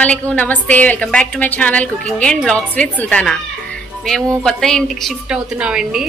అస్సలం నమస్తే welcome back to my channel cooking and blogs with Sultana. మేము కొత్త ఇంటికి షిఫ్ట్ అవుతున్నామండి.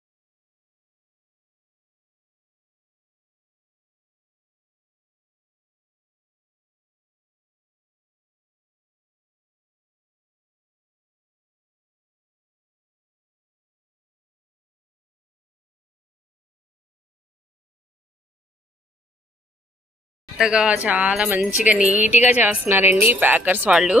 కొత్తగా చాలా మంచిగా నీట్గా చేస్తున్నారండి ప్యాకర్స్ వాళ్ళు.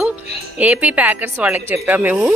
ఏపీ ప్యాకర్స్ వాళ్ళకి చెప్పాము మేము.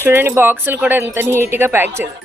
చూడండి బాక్సులు కూడా ఎంత నీట్గా ప్యాక్ చేస్తాం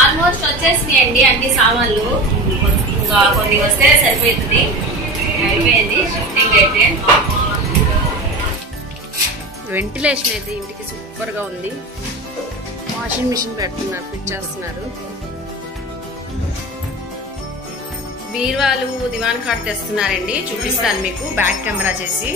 ఆల్మోస్ట్ వచ్చేసినాయండి అండి అన్ని సామాన్లు. ఇంకా కొన్ని వస్తే సరిపోతుంది. అయిపోయింది షిఫ్టింగ్ అయితే. వెంటిలేషన్ అయితే ఇంటికి సూపర్గా ఉంది. వాషింగ్ మిషన్ పెడుతున్నారు ఫిట్ చేస్తున్నారు. బీరువాలు దివాన్ కార్డ్ తెస్తున్నారండి. చూపిస్తాను మీకు బ్యాక్ కెమెరా చేసి.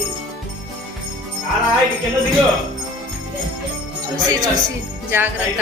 చూసి చూసి జాగ్రత్త.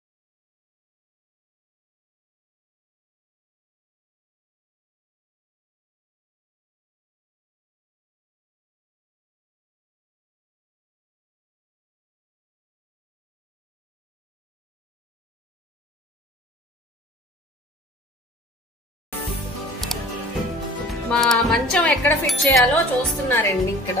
మా మంచం ఎక్కడ ఫిట్ చేయాలో చూస్తున్నారండి ఇక్కడ.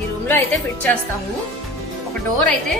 ఈ రూమ్లో అయితే ఫిట్ చేస్తాము. ఒక డోర్ అయితే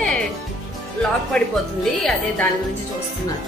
లాక్ పడిపోతుంది. అదే దాని గురించి చూస్తున్నారు.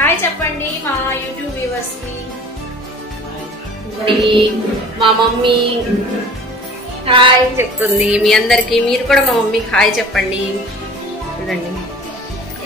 హాయ్ చెప్పండి మా యూట్యూబ్ వ్యూవర్స్ మా మమ్మీ. హాయ్ చెప్తుంది. మీ అందరికి మీరు కూడా మా మమ్మీకి హాయ్ చెప్పండి. చూడండి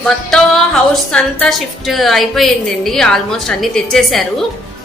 మొత్తం హౌస్ అంతా షిఫ్ట్ అయిపోయిందండి. ఆల్మోస్ట్ అన్ని తెచ్చేశారు.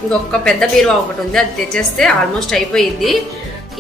ఇంకొక పెద్ద బీరువా ఒకటి ఉంది అది తెచ్చేస్తే ఆల్మోస్ట్ అయిపోయింది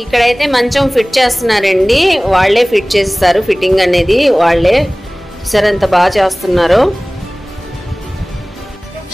ఇక్కడైతే మంచం ఫిట్ చేస్తున్నారండి. వాళ్ళే ఫిట్ చేస్తారు ఫిట్టింగ్ అనేది వాళ్ళే. సరే అంత బాగా చేస్తున్నారు.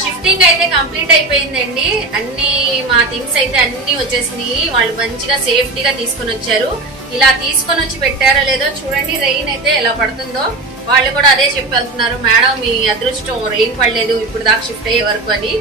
షిఫ్టింగ్ అయితే కంప్లీట్ అయిపోయిందండి. అన్ని మా థింగ్స్ అయితే అన్ని వచ్చేసినాయి. వాళ్ళు మంచిగా సేఫ్టీగా తీసుకొని వచ్చారు. ఇలా తీసుకొని వచ్చి పెట్టారో లేదో చూడండి రెయిన్ అయితే ఎలా పడుతుందో. వాళ్ళు కూడా అదే చెప్పి వెళ్తున్నారు మేడం మీ అదృష్టం రెయిన్ పడలేదు ఇప్పుడు దాకా షిఫ్ట్ అయ్యే వరకు అని.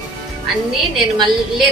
అన్ని నేను మళ్ళీ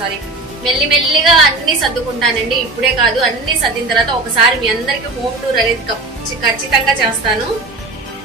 సారీ మెల్లి మెల్లిగా అన్ని సర్దుకుంటానండి. ఇప్పుడే కాదు అన్ని సర్దిన తర్వాత ఒకసారి మీ అందరికి హోమ్ టూర్ అనేది ఖచ్చితంగా చేస్తాను.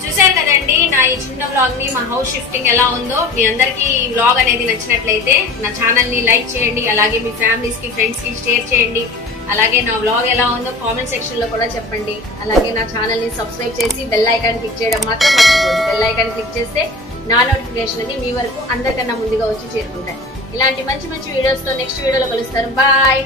చూశారు కదండి నా ఈ చిన్న బ్లాగ్ని మా హౌస్ షిఫ్టింగ్ ఎలా ఉందో. మీ అందరికి ఈ వ్లాగ్ అనేది నచ్చినట్లయితే నా ఛానల్ని లైక్ చేయండి అలాగే మీ ఫ్యామిలీస్కి ఫ్రెండ్స్కి షేర్ చేయండి. అలాగే నా బ్లాగ్ ఎలా ఉందో కామెంట్ సెక్షన్లో కూడా చెప్పండి. అలాగే నా ఛానల్ని సబ్స్క్రైబ్ చేసి బెల్ ఐకాన్ క్లిక్ చేయడం మాత్రం మర్చిపోదు బెల్ ఐకాన్ క్లిక్ చేస్తే నా నోటిఫికేషన్ అనేది మీ వరకు అందరికన్నా ముందుగా వచ్చి చేరుకుంటాయి. ఇలాంటి మంచి మంచి వీడియోస్తో నెక్స్ట్ వీడియోలో కలుస్తారు. బాయ్